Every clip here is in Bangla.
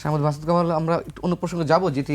সাংবাদিক মাসুদ কামাল আমরা একটু অন্য প্রসঙ্গে যাব যেটি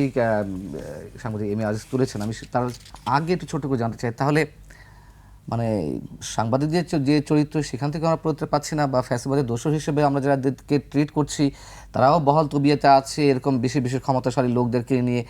সাংবাদিক এম এ আজিজ তুলেছেন। আমি তার আগে একটু ছোট করে জানতে চাই। তাহলে মানে সাংবাদিকদের যে চরিত্র সেখান থেকে আমরা পড়তে পাচ্ছি না বা ফ্যাসিবাদের দোষর হিসেবে আমরা যাদেরকে ট্রিট করছি তারাও বহাল তবিয়াতে আছে এরকম বেশি বেশি ক্ষমতাশালী লোকদেরকে নিয়ে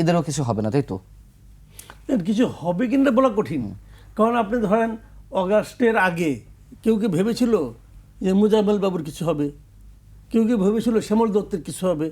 এদেরও কিছু হবে না তাই তো? কিছু হবে কিনা বলা কঠিন। কারণ আপনি ধরেন অগাস্টের আগে কেউ কি ভেবেছিল যে মুজাম্মেল বাবুর কিছু হবে? কেউ কি ভেবেছিল শ্যামল দত্তের কিছু হবে।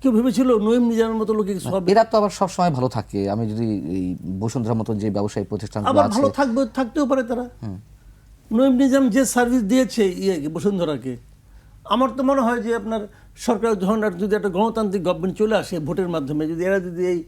কেউ ভেবেছিল নঈম নিজামের মতো লোকের কিছু হবে। এরা তো আবার সব সময় ভালো থাকে। আমি যদি এই বসুন্ধরার মতো যে ব্যবসায়ী প্রতিষ্ঠান আবার ভালো থাকবে থাকতেও পারে তারা। নঈম নিজাম যে সার্ভিস দিয়েছে ইয়ে বসুন্ধরাকে আমার তো মনে হয় যে আপনার সরকার যখন যদি একটা গণতান্ত্রিক গভর্নমেন্ট চলে আসে ভোটের মাধ্যমে যদি এরা যদি এই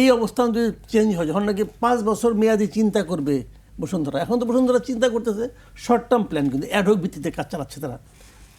এই অবস্থান যদি চেঞ্জ হয় যখন নাকি পাঁচ বছর মেয়াদি চিন্তা করবে বসুন্ধরা। এখন তো বসুন্ধরা চিন্তা করতেছে শর্ট টার্ম প্ল্যান কিন্তু অ্যাডহক ভিত্তিতে কাজ চালাচ্ছে তারা।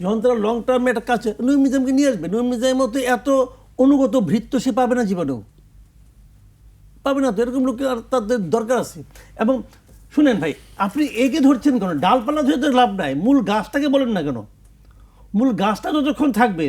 যখন তারা লং টার্মে একটা কাজ নঈম নিজামকে নিয়ে আসবে নঈম নিজামের মতো এত অনুগত ভৃত্য সে পাবে না জীবনেও। পাবে না তো এরকম লোক আর তাদের দরকার আছে। এবং শুনেন ভাই আপনি একে ধরছেন কেন? ডালপালা ধরে তো লাভ নাই মূল গাছটাকে বলেন না কেন? মূল গাছটা যতক্ষণ থাকবে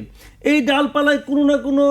এই ডালপালায় কোনো না কোনো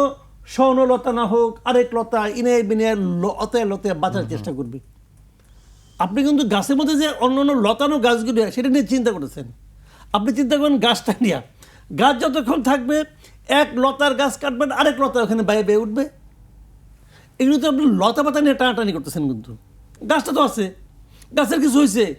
স্বর্ণলতা না হোক আরেক লতা ইনে বিনে লতায় লতায় বাঁচার চেষ্টা করবে। আপনি কিন্তু গাছের মধ্যে যে অন্য অন্য লতানো গাছগুলি হয়, সেটা নিয়ে চিন্তা করেছেন। আপনি চিন্তা করেন গাছটা নিয়ে। গাছ যতক্ষণ থাকবে এক লতার গাছ কাটবেন আরেক লতা ওখানে বাইরে বেয়ে উঠবে। এগুলো তো আপনি লতা পাতা নিয়ে টানাটানি করতেছেন কিন্তু। গাছটা তো আছে। গাছের কিছু হয়েছে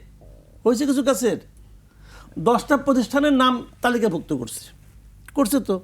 হয়েছে কিছু গাছের। দশটা প্রতিষ্ঠানের নাম তালিকাভুক্ত করছে। করছে তো।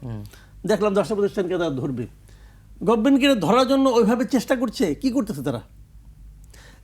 দেখলাম দশটা প্রতিষ্ঠানকে তারা ধরবে। গভর্নমেন্টকে ধরার জন্য ওইভাবে চেষ্টা করছে। কি করতেছে তারা?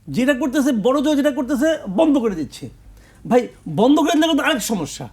যেটা করতেছে বড় জোর যেটা করতেছে বন্ধ করে দিচ্ছে। ভাই বন্ধ করে দিলে কিন্তু আরেক সমস্যা।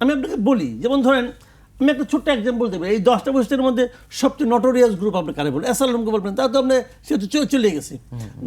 আমি আপনাকে বলি যেমন ধরেন আমি একটা ছোট্ট এক্সাম্পল দেবো। এই দশটা বৈশিষ্ট্যের মধ্যে সবচেয়ে নটোরিয়াস গ্রুপ আপনি কারে বলেন এসালমকে বলবেন তা তো আপনি সে তো চলে- চলে গেছে।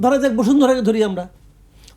ধরা যাক বসুন্ধরাকে ধরি আমরা।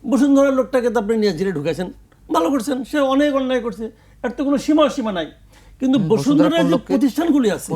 বসুন্ধরার লোকটাকে তো আপনি নিয়ে জেলে ঢুকেছেন। ভালো করছেন সে অনেক অন্যায় করছে। এর তো কোনো সীমা সীমা নাই। কিন্তু বসুন্ধরার যে প্রতিষ্ঠানগুলি আছে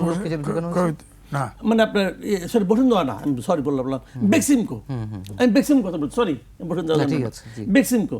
মানে আপনার সরি বসুন্ধরা না আমি সরি বললাম বললাম বেক্সিমকো। আমি বেক্সিমকো কথা বলছি সরি বসুন্ধরা। বেক্সিমকো।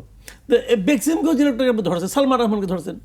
তো বেক্সিমকো যে লোকটাকে আপনি ধরেছেন সালমান রহমানকে ধরেছেন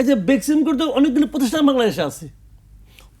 এই যে বেক্সিমকোর তো অনেকগুলো প্রতিষ্ঠান বাংলাদেশে আছে।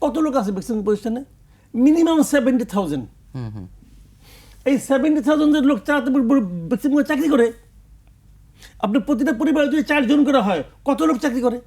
কত লোক আছে বেক্সিমকো প্রতিষ্ঠানে? মিনিমাম সেভেন্টি থাউজেন্ড এই সেভেন্টি থাউজেন্ডের লোক চালাতে বেক্সিমকো চাকরি করে আপনার প্রতিটা পরিবারে যদি চারজন করে হয় কত লোক চাকরি করে?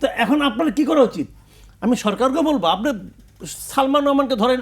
তো এখন আপনার কি করা উচিত? আমি সরকারকে বলব, আপনি সালমান রহমানকে ধরেন,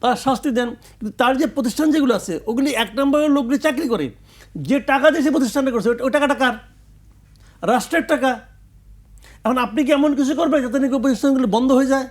তার শাস্তি দেন, কিন্তু তার যে প্রতিষ্ঠান যেগুলো আছে, ওগুলি এক নম্বরের লোকগুলি চাকরি করে, যে টাকা দিয়ে সে প্রতিষ্ঠানটা করছে, ওই- টাকাটা কার? রাষ্ট্রের টাকা। এখন আপনি কি এমন কিছু করবেন যাতে নাকি প্রতিষ্ঠানগুলো বন্ধ হয়ে যায়?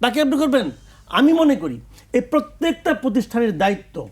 তাকে আপনি করবেন? আমি মনে করি, এই প্রত্যেকটা প্রতিষ্ঠানের দায়িত্ব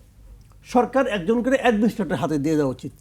সরকার একজন করে অ্যাডমিনিস্ট্রেটর হাতে দিয়ে দেওয়া উচিত।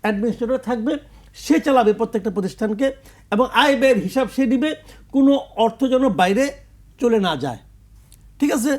অ্যাডমিনিস্ট্রেটর থাকবে, সে চালাবে প্রত্যেকটা প্রতিষ্ঠানকে, এবং আয় ব্যয়ের হিসাব সে দিবে কোনো অর্থ যেন বাইরে চলে না যায়। ঠিক আছে?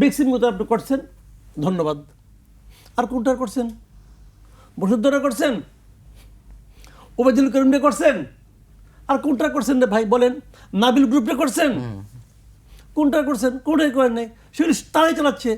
বেক্সিম মতো আপনি করছেন? ধন্যবাদ। আর কোনটা করছেন? বসুন্ধরা করছেন? ওবায়দুল করিমটা করছেন? আর কোনটা করছেন রে ভাই বলেন? নাবিল গ্রুপটা করছেন? কোনটা করছেন? কোনটাই করেন নাই? সেগুলি তারাই চালাচ্ছে।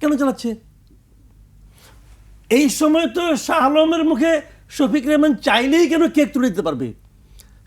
কেন চালাচ্ছে? এই সময় তো শাহ আলমের মুখে শফিক রহমান চাইলেই কেন কেক তুলে দিতে পারবে?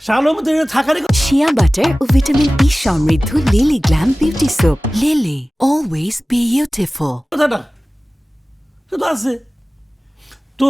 শাহ আলম তো থাকারই। শিয়া বাটার ও ভিটামিন ই সমৃদ্ধ Lily glam beauty soap Lily always beautiful কথাটা, সে তো আছে। তো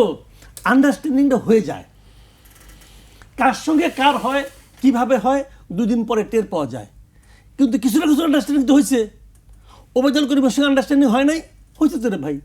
আন্ডারস্ট্যান্ডিংটা হয়ে যায়। কার সঙ্গে কার হয়, কীভাবে হয়, দুদিন পরে টের পাওয়া যায়। কিন্তু কিছু না কিছু আন্ডারস্ট্যান্ডিং তো হয়েছে। ওবেদন করিমের সঙ্গে আন্ডারস্ট্যান্ডিং হয় নাই হয়েছে তো রে ভাই।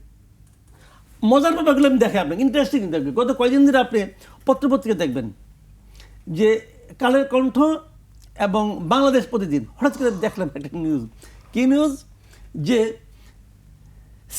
মজার ব্যাপারগুলো আমি দেখে আপনাকে ইন্টারেস্টিং দেখবেন গত কয়েকদিন ধরে আপনি পত্রপত্রিকা দেখবেন। যে কালের কণ্ঠ এবং বাংলাদেশ প্রতিদিন হঠাৎ করে দেখলাম একটা নিউজ কি নিউজ যে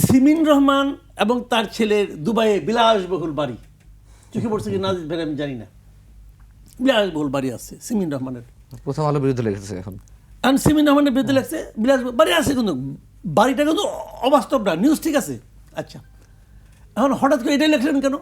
সিমিন রহমান এবং তার ছেলের দুবাইয়ে বিলাসবহুল বাড়ি। চোখে পড়ছে কি না ভাই আমি জানি না। বিলাসবহুল বাড়ি আছে সিমিন রহমানের। প্রথম আলো বিরুদ্ধে লেগেছে এখন। এখন সিমিন রহমানের বিরুদ্ধে লাগছে বিলাস বাড়ি আছে কিন্তু বাড়িটা কিন্তু অবাস্তব না নিউজ ঠিক আছে। আচ্ছা এখন হঠাৎ করে এটাই লেখলেন কেন?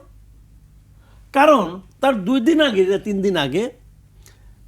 কারণ তার দুই দিন আগে তিন দিন আগে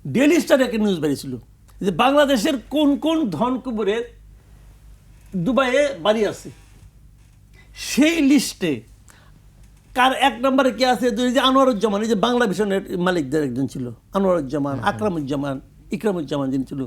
ডেলি স্টার একটা নিউজ বেরিয়েছিল যে বাংলাদেশের কোন কোন ধন কুবুরের দুবাইয়ে বাড়ি আছে। সেই লিস্টে কার এক নম্বরে কে আছে? যে আনোয়ারুজ্জামান এই যে বাংলা ভিশনের মালিকদের একজন ছিল। আনোয়ারুজ্জামান আকরামুজ্জামান ইকরামুজ্জামান যিনি ছিল।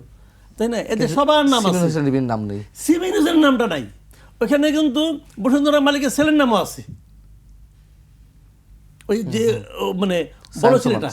তাই না? এদের সবার নাম আছে। নাম নেই। সিমিন হোসেন নামটা নাই। ওখানে কিন্তু বসুন্ধরা মালিকের ছেলের নামও আছে। ওই যে মানে বড় ছেলেটা।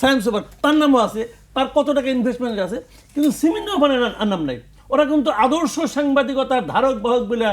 সাইম তার নামও আছে তার কত টাকা ইনভেস্টমেন্ট আছে কিন্তু সিমিন রহমানের আর নাম নাই। ওরা কিন্তু আদর্শ সাংবাদিকতার ধারক বাহক বলে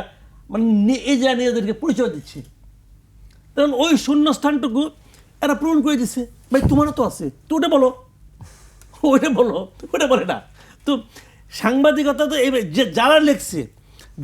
মানে এই যে নিজেদেরকে পরিচয় দিচ্ছে। তখন ওই শূন্যস্থানটুকু এরা পূরণ করে দিচ্ছে ভাই তোমারও তো আছে। তো ওটা বলো। ওটা বলো। ওটা বলে না। তো সাংবাদিকতা তো যে যারা লেখছে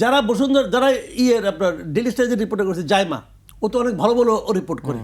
যারা বসুন্ধরা যারা ইয়ের আপনার ডেলি স্টাইজের রিপোর্টার করছে জায়মা ও তো অনেক ভালো ভালো রিপোর্ট করে।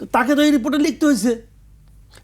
তো তাকে তো এই রিপোর্টে লিখতে হয়েছে।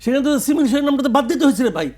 সেখানে তো সিমিন সেনের নামটা তো বাদ দিতে হয়েছে রে ভাই।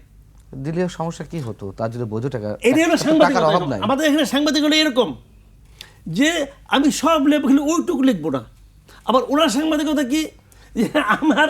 দিলে সমস্যা কি হতো? তার যদি বৈধ টাকা এটাই হলো সাংবাদিকতা আমাদের এখানে সাংবাদিক হলো এরকম যে আমি সব খালি ওইটুকু লিখব না। আবার ওনার সাংবাদিকতা কি? যে আমার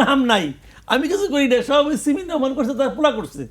নাম নাই। আমি কিছু করি না সব ওই সিমিন রহমান করছে তার পোলা করছে।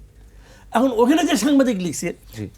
এখন ওখানে যে সাংবাদিক লিখছে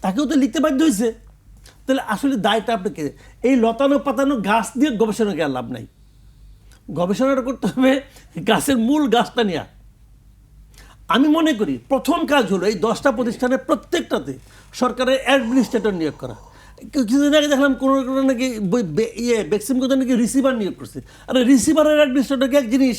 তাকেও তো লিখতে বাধ্য হয়েছে। তাহলে আসলে দায়টা আপনাকে এই লতানো পাতানো গাছ দিয়ে গবেষণা লাভ নাই। গবেষণাটা করতে হবে গাছের মূল গাছটা নেওয়া আমি মনে করি প্রথম কাজ হলো এই দশটা প্রতিষ্ঠানের প্রত্যেকটাতে সরকারের অ্যাডমিনিস্ট্রেটর নিয়োগ করা। কিছুদিন আগে দেখলাম কোনো কোনো নাকি ইয়ে ভ্যাকসিন কোথাও নাকি রিসিভার নিয়োগ করছে। আরে রিসিভারের অ্যাডমিনিস্ট্রেটর এক জিনিস?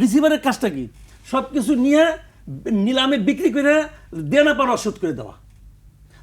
রিসিভারের কাজটা কি? সব কিছু নিয়ে নিলামে বিক্রি করে দেনা পানা শোধ করে দেওয়া।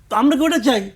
তো আমরা কি ওটা চাই?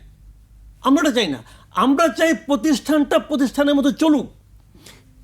আমরা ওটা চাই না। আমরা চাই প্রতিষ্ঠানটা প্রতিষ্ঠানের মতো চলুক।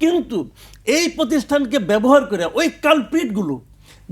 কিন্তু এই প্রতিষ্ঠানকে ব্যবহার করে ওই কালপ্রিটগুলো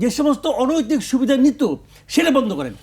যে সমস্ত অনৈতিক সুবিধা নিত সেটা বন্ধ করেন।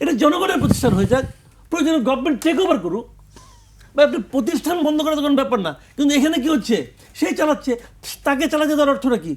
এটা জনগণের প্রতিষ্ঠান হয়ে যাক প্রয়োজনে গভর্নমেন্ট টেক ওভার করুক। বা আপনি প্রতিষ্ঠান বন্ধ করার তো কোনো ব্যাপার না কিন্তু এখানে কি হচ্ছে? সেই চালাচ্ছে তাকে চালাতে তার অর্থটা কি?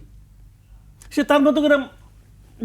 সে তার মতো করে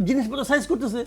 জিনিসপত্র সাইজ করতেছে।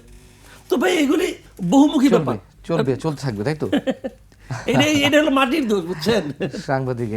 তো ভাই এগুলি বহুমুখী ব্যাপার। চলবে চলতে থাকবে তাই তো? এটা এটা হলো মাটির দোষ বুঝছেন? সাংবাদিক